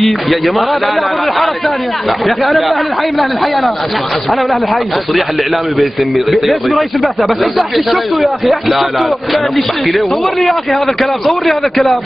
الحيين يا جماعة، لا، لا، لا، الحاره لا. الثانية لا. يا أخي أنا من أهل الحي من أهل الحي أنا أنا من أهل الحي التصريح الاعلامي باسم باسم رئيس البعثه بس انت احكي شفته يا أخي احكي لا، لا، شفته. صور لي يا أخي هذا الكلام صور لي هذا الكلام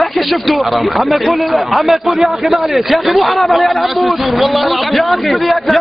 احكي شفته عم يقول عم يقول يا أخي معلش يا أخي مو حرام علي أنا عبود يا أخي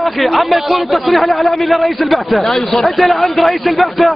يا أخي عم يقول التصريح الإعلامي لرئيس البعثة. أنت لعند رئيس البعثة.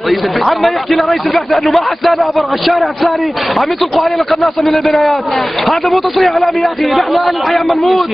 عم يحكي لرئيس البعثة أنه ما حسنا ابر على الشارع الثاني. عم يطلقوا علينا قناصه من البنايات. هذا مو تصريح إعلامي يا أخي. نحن أهل الحي عم نموت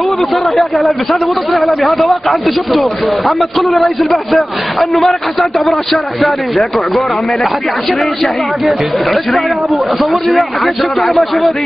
هو بيصرح يا أخي إعلامي بس هذا مو تصريح إعلامي. هذا واقع أنت شفته. عم تقولوا لرئيس البعثة أنه مالك حسن تعبر على الشارع الثاني. ليك وعقور عم لك؟ 20 شهيد اسمع يا أبو صور لي اياه شفت ولا ما شفت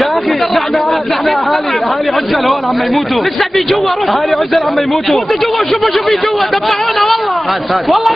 يا أخي نحن نحن اهالي أهالي عزل هون عم يموتوا. لسه في جوا روح اهالي عزل عم يموتوا انت جوا شوفوا شو في جوا دبحونا والله والله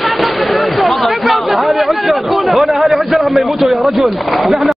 ما اهالي عزل هون اهالي عزل عم يموتوا يا رجل نحن